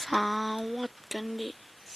สวัสดีกันดิ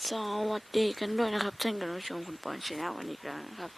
สวัสดีกันด้วยนะครับท่านกำลังชมคุณปอนชาแนลวันนี้แล้วนะครับ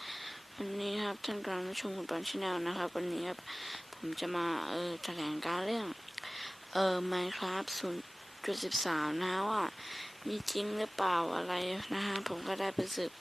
วันนี้ครับท่านกำลังชมคุณปอนชาแนลนะครับ วันนี้ครับผมจะมาเออแถลงการเรื่องเออ Minecraft 0.13นะฮะว่า มีจริงหรือเปล่าอะไรนะฮะผมก็ได้ไปสืบ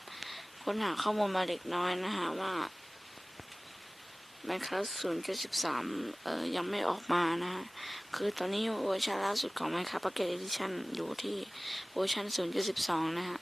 ค้นหาข้อมูลมาเล็กน้อยนะฮะว่า Minecraft 0.13 เอ่อ ยังไม่ออกมานะฮะ คือตอนนี้เวอร์ชันล่าสุดของ Minecraft Pocket Edition อยู่ที่เวอร์ชัน0.12 นะฮะ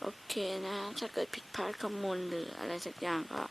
โอเคนะฮะ ถ้าเกิดผิดพลาดข้อมูลหรืออะไรสักอย่างก็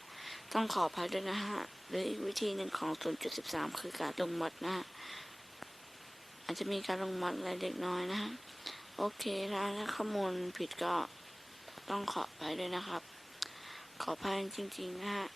ต้องขออภัยด้วยนะฮะ หรืออีกวิธีหนึ่งของ 0.13 คือการลงมอดนะฮะ อาจจะมีการลงมอดอะไรเล็กน้อยนะฮะ โอเคนะถ้าข้อมูลผิดก็ต้องขออภัยด้วยนะครับ ขออภัยจริงๆนะฮะ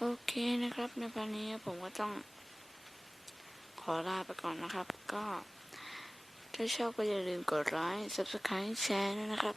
โอเคนะครับ ในวันนี้ผมก็ต้อง ขอลาไปก่อนนะครับ ก็ ถ้าชอบก็อย่าลืมกดไลค์ subscribe แชร์ด้วยนะครับ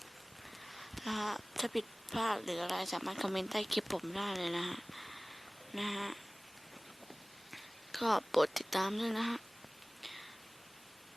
นะฮะถ้าผิดพลาดหรืออะไรสามารถคอมเมนต์ใต้คลิปผมได้เลยนะฮะนะฮะก็โปรดติดตามด้วยนะฮะ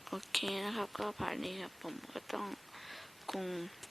โอเคนะครับ ก็ผ่านนี้ครับ ผมก็ต้องคง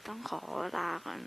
ต้องขอลาก่อน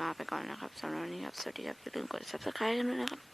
ลาไปก่อนนะครับสำหรับวันนี้ครับ สวัสดีครับ อย่าลืมกด subscribe กันด้วยนะครับ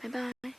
拜拜。